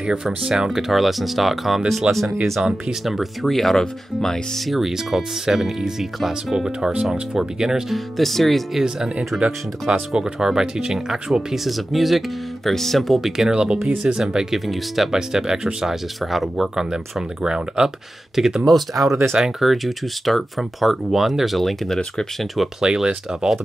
Here from soundguitarlessons.com. This lesson is on piece number three out of my series called Seven Easy Classical Guitar Songs for Beginners. This series is an introduction to classical guitar by teaching actual pieces of music, very simple beginner level pieces, and by giving you step by step exercises for how to work on them from the ground up. To get the most out of this, I encourage you to start from part one. There's a link in the description to a playlist of all the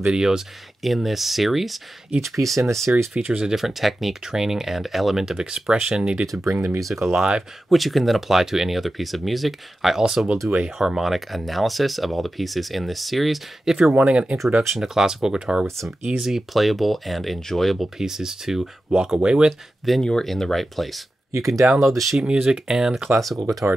videos in this series. Each piece in this series features a different technique, training, and element of expression needed to bring the music alive, which you can then apply to any other piece of music. I also will do a harmonic analysis of all the pieces in this series. If you're wanting an introduction to classical guitar with some easy, playable, and enjoyable pieces to walk away with, then you're in the right place. You can download the sheet music and classical guitar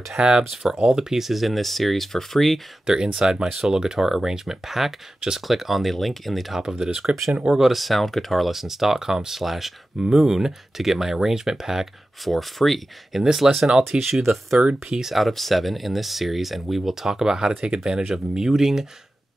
tabs for all the pieces in this series for free. They're inside my solo guitar arrangement pack. Just click on the link in the top of the description or go to soundguitarlessons.com slash moon to get my arrangement pack for free. In this lesson, I'll teach you the third piece out of seven in this series, and we will talk about how to take advantage of muting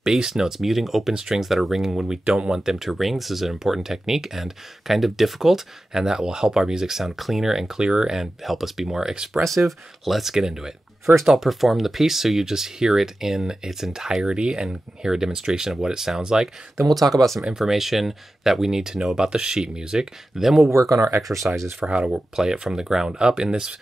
bass notes, muting open strings that are ringing when we don't want them to ring. This is an important technique and kind of difficult, and that will help our music sound cleaner and clearer and help us be more expressive. Let's get into it. First, I'll perform the piece so you just hear it in its entirety and hear a demonstration of what it sounds like. Then we'll talk about some information that we need to know about the sheet music. Then we'll work on our exercises for how to play it from the ground up. In this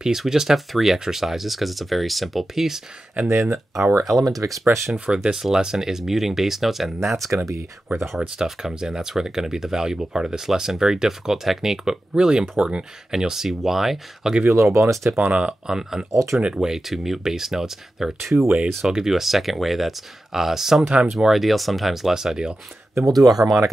piece, we just have three exercises because it's a very simple piece. And then our element of expression for this lesson is muting bass notes, and that's going to be where the hard stuff comes in. That's where it's going to be the valuable part of this lesson. Very difficult technique, but really important, and you'll see why. I'll give you a little bonus tip on a on an alternate way to mute bass notes. There are two ways, so I'll give you a second way that's uh, sometimes more ideal, sometimes less ideal. Then we'll do a harmonic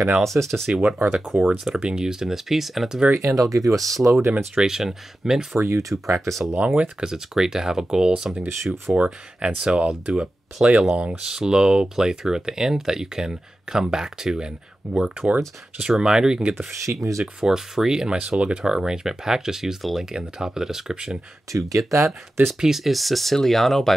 analysis to see what are the chords that are being used in this piece. And at the very end, I'll give you a slow demonstration meant for you to practice along with because it's great to have a goal, something to shoot for. And so I'll do a play along, slow playthrough at the end that you can come back to and work towards. Just a reminder, you can get the sheet music for free in my solo guitar arrangement pack. Just use the link in the top of the description to get that. This piece is Siciliano by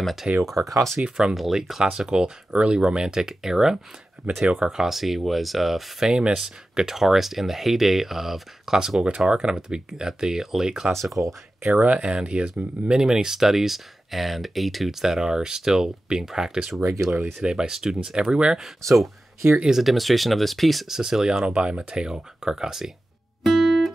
Matteo Carcassi from the late classical, early romantic era. Matteo Carcassi was a famous guitarist in the heyday of classical guitar, kind of at the at the late classical era, and he has many many studies and etudes that are still being practiced regularly today by students everywhere. So here is a demonstration of this piece, Siciliano by Matteo Carcassi.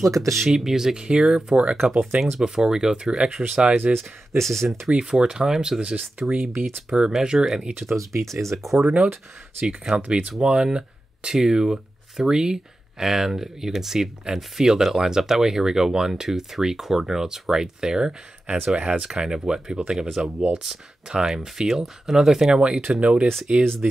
Let's look at the sheet music here for a couple things before we go through exercises. This is in 3-4 times, so this is 3 beats per measure, and each of those beats is a quarter note. So you can count the beats one, two, three, and you can see and feel that it lines up that way. Here we go, one, two, three quarter notes right there. And so it has kind of what people think of as a waltz time feel. Another thing I want you to notice is the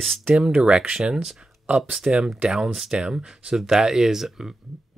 stem directions up stem, down stem. So that is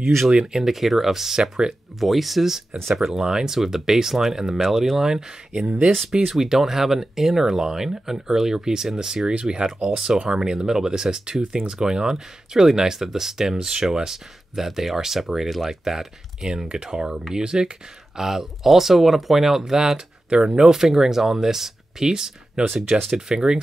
usually an indicator of separate voices and separate lines. So we have the bass line and the melody line. In this piece, we don't have an inner line. An earlier piece in the series, we had also harmony in the middle, but this has two things going on. It's really nice that the stems show us that they are separated like that in guitar music. Uh, also want to point out that there are no fingerings on this piece, no suggested fingering.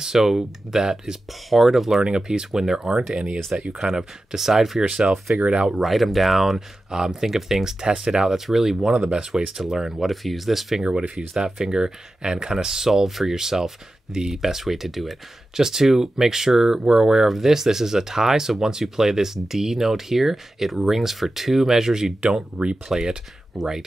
So that is part of learning a piece when there aren't any, is that you kind of decide for yourself, figure it out, write them down, um, think of things, test it out. That's really one of the best ways to learn. What if you use this finger? What if you use that finger? And kind of solve for yourself the best way to do it. Just to make sure we're aware of this, this is a tie. So once you play this D note here, it rings for two measures. You don't replay it right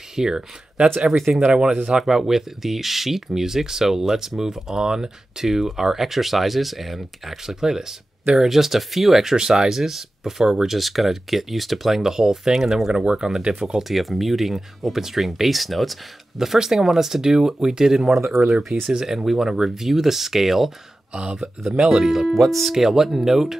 here. That's everything that I wanted to talk about with the sheet music. So let's move on to our exercises and actually play this. There are just a few exercises before we're just going to get used to playing the whole thing, and then we're going to work on the difficulty of muting open string bass notes. The first thing I want us to do, we did in one of the earlier pieces, and we want to review the scale of the melody. Like what scale, what note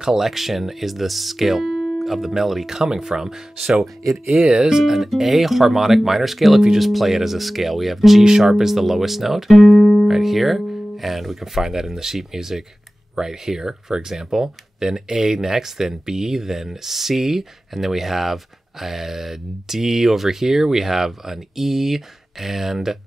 collection is the scale of the melody coming from. So it is an A harmonic minor scale if you just play it as a scale. We have G sharp as the lowest note right here, and we can find that in the sheet music right here, for example, then A next, then B, then C, and then we have a D over here, we have an E, and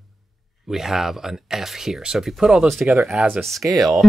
we have an F here. So if you put all those together as a scale,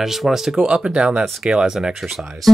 and I just want us to go up and down that scale as an exercise.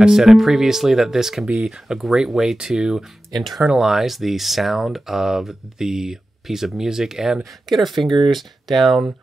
I've said it previously that this can be a great way to internalize the sound of the piece of music and get our fingers down,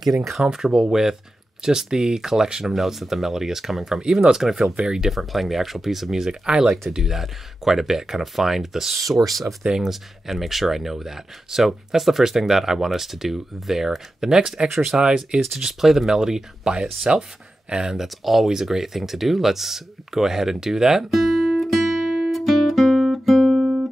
getting comfortable with just the collection of notes that the melody is coming from. Even though it's going to feel very different playing the actual piece of music, I like to do that quite a bit, kind of find the source of things and make sure I know that. So that's the first thing that I want us to do there. The next exercise is to just play the melody by itself. And that's always a great thing to do. Let's go ahead and do that.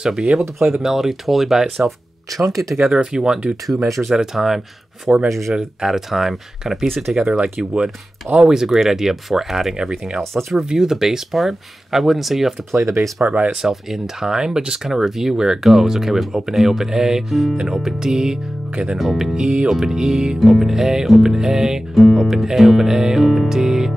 So be able to play the melody totally by itself. Chunk it together if you want, do two measures at a time, four measures at a time, kind of piece it together like you would. Always a great idea before adding everything else. Let's review the bass part. I wouldn't say you have to play the bass part by itself in time, but just kind of review where it goes. Okay, we have open A, open A, then open D, okay, then open E, open E, open A, open A, open A, open A, open D.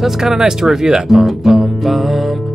So it's kind of nice to review that. Bum, bum, bum.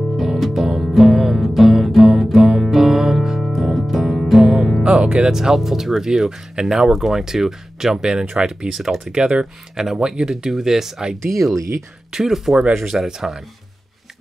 Oh, okay, that's helpful to review. And now we're going to jump in and try to piece it all together. And I want you to do this ideally two to four measures at a time,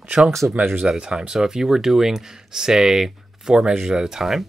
chunks of measures at a time. So if you were doing, say, four measures at a time,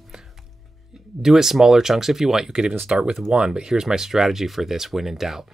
do it smaller chunks if you want. You could even start with one, but here's my strategy for this when in doubt.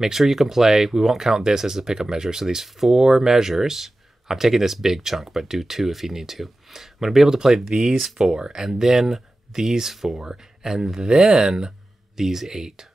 Make sure you can play, we won't count this as a pickup measure. So these four measures, I'm taking this big chunk, but do two if you need to. I'm going to be able to play these four and then these four, and then these eight.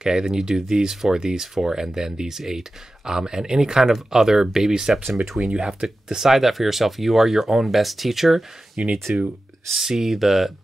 Okay, then you do these four, these four, and then these eight. Um, and any kind of other baby steps in between, you have to decide that for yourself. You are your own best teacher. You need to see the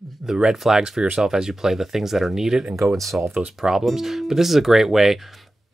the red flags for yourself as you play the things that are needed and go and solve those problems. But this is a great way,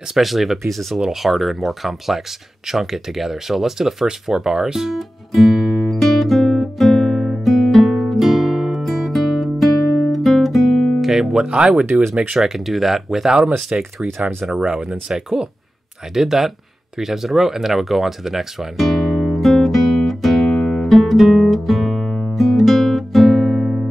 especially if a piece is a little harder and more complex, chunk it together. So let's do the first four bars. What I would do is make sure I can do that without a mistake three times in a row and then say, cool, I did that three times in a row, and then I would go on to the next one.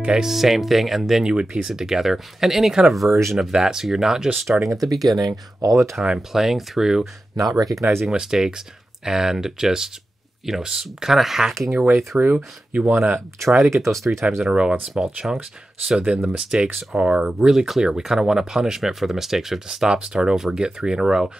Okay, same thing, and then you would piece it together. And any kind of version of that, so you're not just starting at the beginning all the time, playing through, not recognizing mistakes, and just you know, kind of hacking your way through. You want to try to get those three times in a row on small chunks. So then the mistakes are really clear. We kind of want a punishment for the mistakes. We have to stop, start over, get three in a row.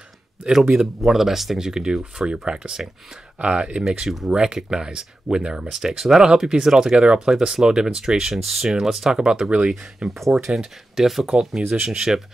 It'll be the one of the best things you can do for your practicing. Uh, it makes you recognize when there are mistakes. So that'll help you piece it all together. I'll play the slow demonstration soon. Let's talk about the really important, difficult musicianship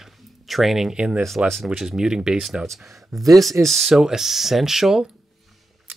training in this lesson, which is muting bass notes. This is so essential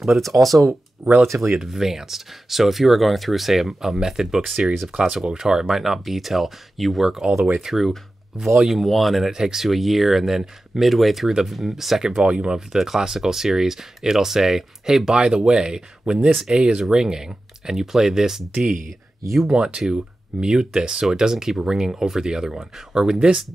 but it's also relatively advanced. So if you are going through, say, a, a, method book series of classical guitar, it might not be till you work all the way through volume one and it takes you a year. And then midway through the second volume of the classical series, it'll say, hey, by the way, when this A is ringing and you play this D, you want to mute this so it doesn't keep ringing over the other one. Or when this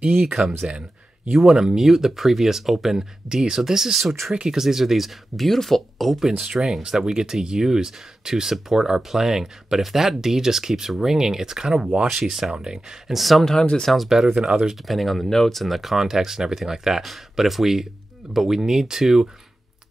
E comes in, you want to mute the previous open D. So this is so tricky because these are these beautiful open strings that we get to use to support our playing. But if that D just keeps ringing, it's kind of washy sounding. And sometimes it sounds better than others depending on the notes and the context and everything like that. But if we but we need to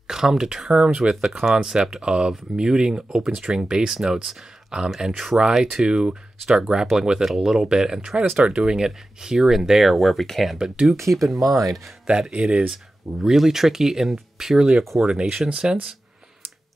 come to terms with the concept of muting open string bass notes um, and try to start grappling with it a little bit and try to start doing it here and there where we can. But do keep in mind that it is really tricky in purely a coordination sense.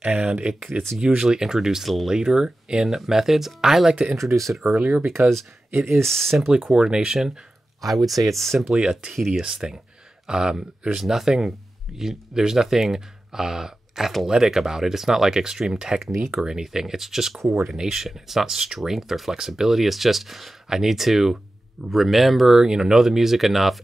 and it, it's usually introduced later in methods. I like to introduce it earlier because it is simply coordination. I would say it's simply a tedious thing. Um, there's nothing, you, there's nothing uh, athletic about it. It's not like extreme technique or anything. It's just coordination. It's not strength or flexibility. It's just I need to remember, you know, know the music enough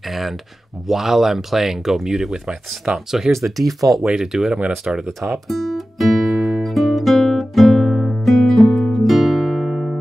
and while I'm playing, go mute it with my thumb. So here's the default way to do it. I'm going to start at the top.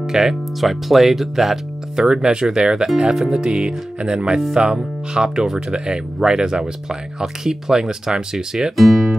Okay, so I played that third measure there, the F and the D, and then my thumb hopped over to the A right as I was playing. I'll keep playing this time so you see it.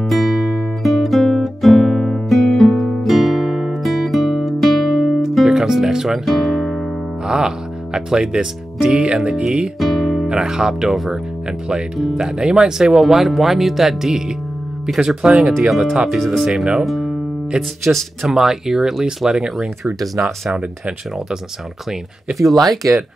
Next one. Ah, I played this D and the E, and I hopped over and played that. Now you might say, well, why, why mute that D? Because you're playing a D on the top. These are the same note. It's just, to my ear at least, letting it ring through does not sound intentional. It doesn't sound clean. If you like it,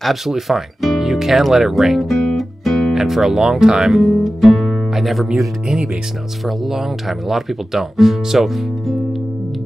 absolutely fine. You can let it ring. And for a long time, I never muted any bass notes for a long time, and a lot of people don't. So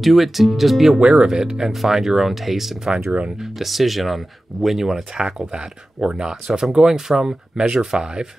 do it to, just be aware of it and find your own taste and find your own decision on when you want to tackle that or not. So if I'm going from measure five,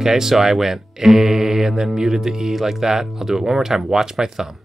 okay, so I went A and then muted the E like that. I'll do it one more time. Watch my thumb.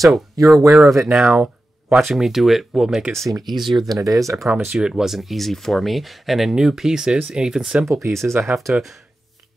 So you're aware of it now. Watching me do it will make it seem easier than it is. I promise you it wasn't easy for me. And in new pieces, and even simple pieces, I have to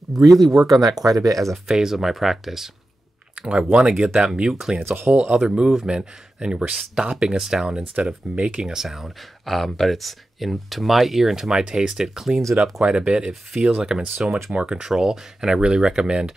really work on that quite a bit as a phase of my practice. I want to get that mute clean. It's a whole other movement, and we're stopping a sound instead of making a sound. Um, but it's in to my ear and to my taste, it cleans it up quite a bit. It feels like I'm in so much more control, and I really recommend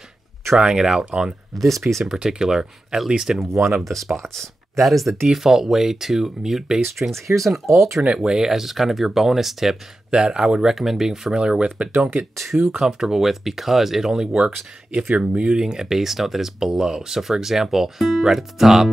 trying it out on this piece in particular, at least in one of the spots. That is the default way to mute bass strings. Here's an alternate way as is kind of your bonus tip that I would recommend being familiar with, but don't get too comfortable with because it only works if you're muting a bass note that is below. So for example, right at the top,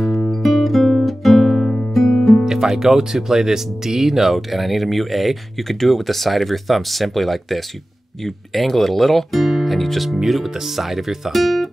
if I go to play this D note and I need to mute A, you could do it with the side of your thumb, simply like this. You you angle it a little and you just mute it with the side of your thumb.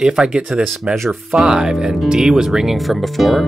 If I get to this measure five and D was ringing from before,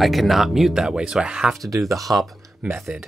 I cannot mute that way, so I have to do the hop method.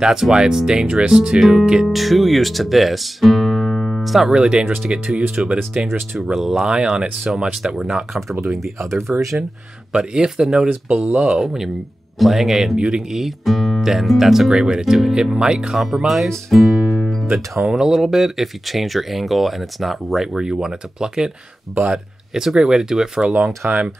That's why it's dangerous to get too used to this. It's not really dangerous to get too used to it, but it's dangerous to rely on it so much that we're not comfortable doing the other version. But if the note is below, when you're playing A and muting E, then that's a great way to do it. It might compromise the tone a little bit if you change your angle and it's not right where you want it to pluck it, but it's a great way to do it for a long time.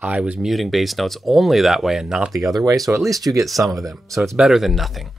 I was muting bass notes only that way and not the other way, so at least you get some of them. So it's better than nothing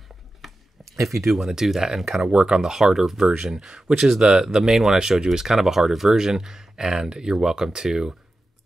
if you do want to do that and kind of work on the harder version, which is the the main one I showed you is kind of a harder version, and you're welcome to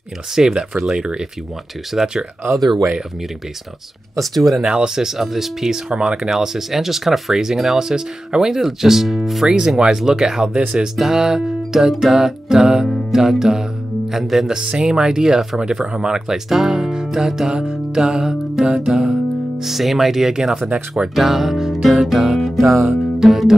you know, save that for later if you want to. So that's your other way of muting bass notes. Let's do an analysis of this piece, harmonic analysis, and just kind of phrasing analysis. I want you to just phrasing wise look at how this is da, da, da, da, da, da. And then the same idea from a different harmonic place. Da, da, da, da, da, da. Same idea again off the next chord. Da, da, da, da, da, da.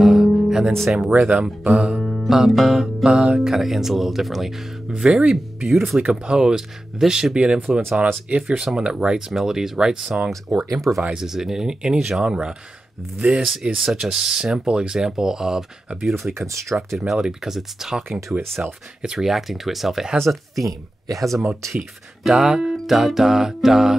And then same rhythm. Ba, ba, ba, ba, kind of ends a little differently. Very beautifully composed. This should be an influence on us if you're someone that writes melodies, writes songs, or improvises in any, genre. This is such a simple example of a beautifully constructed melody because it's talking to itself, it's reacting to itself. It has a theme, it has a motif. Da, da, da, da,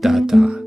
da, da.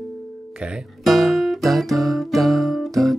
Okay? Da, da, da, da. Da, da,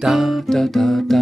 da, da, da, da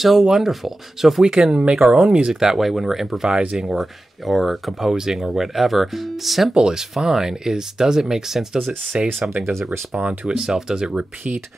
so wonderful. So if we can make our own music that way when we're improvising or or composing or whatever, simple is fine. Is does it make sense? Does it say something? Does it respond to itself? Does it repeat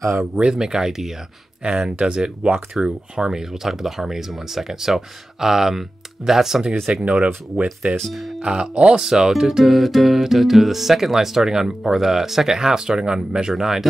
a rhythmic idea? And does it walk through harmonies? We'll talk about the harmonies in one second. So um, that's something to take note of with this. Uh, also, the second line starting on, or the second half starting on measure nine,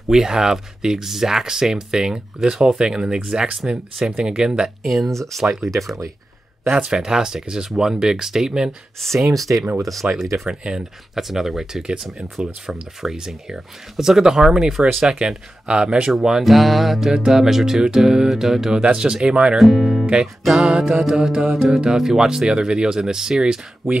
we have the exact same thing, this whole thing, and then the exact same thing again that ends slightly differently. That's fantastic. It's just one big statement, same statement with a slightly different end. That's another way to get some influence from the phrasing here. Let's look at the harmony for a second. Uh, measure one, da, da, da, measure two, da, da, da. That's just A minor. Okay, da, da, da, da, da, da. If you watch the other videos in this series, we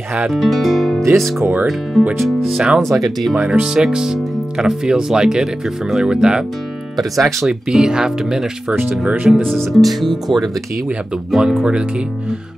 had this chord, which sounds like a D minor six, kind of feels like it if you're familiar with that but it's actually B half diminished first inversion. This is a two chord of the key. We have the one chord of the key,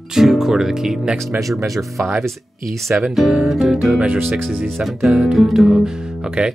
two chord of the key. Next measure, measure five is E7, duh, duh, duh. measure six is E7, okay?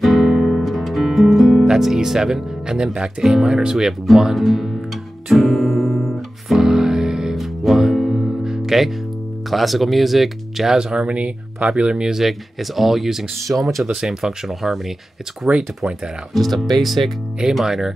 That's E7, and then back to A minor. So we have one, two, five, one, okay? Classical music, jazz harmony, popular music is all using so much of the same functional harmony. It's great to point that out. Just a basic A minor,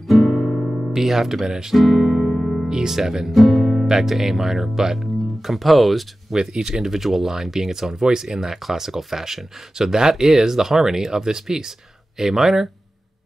B half diminished, E7, back to A minor, but composed with each individual line being its own voice in that classical fashion. So that is the harmony of this piece. A minor,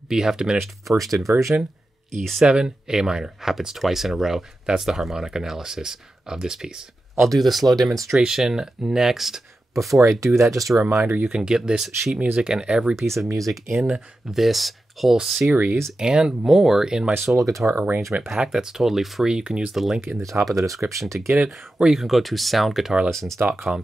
B half diminished first inversion, E7, A minor. Happens twice in a row. That's the harmonic analysis of this piece. I'll do the slow demonstration next. Before I do that, just a reminder, you can get this sheet music and every piece of music in this whole series and more in my solo guitar arrangement pack. That's totally free. You can use the link in the top of the description to get it, or you can go to soundguitarlessons.com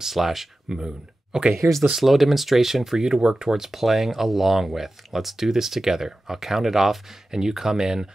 slash moon. Okay, here's the slow demonstration for you to work towards playing along with. Let's do this together. I'll count it off and you come in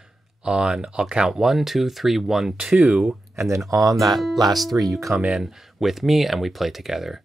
on, I'll count one, two, three, one, two, and then on that last three, you come in with me and we play together.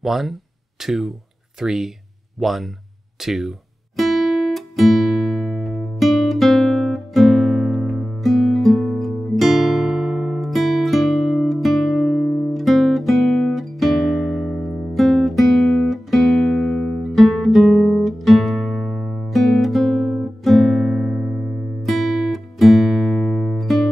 One, two, three, one, two,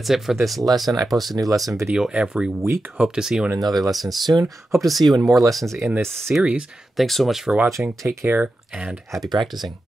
That's it for this lesson. I post a new lesson video every week. Hope to see you in another lesson soon. Hope to see you in more lessons in this series. Thanks so much for watching. Take care and happy practicing.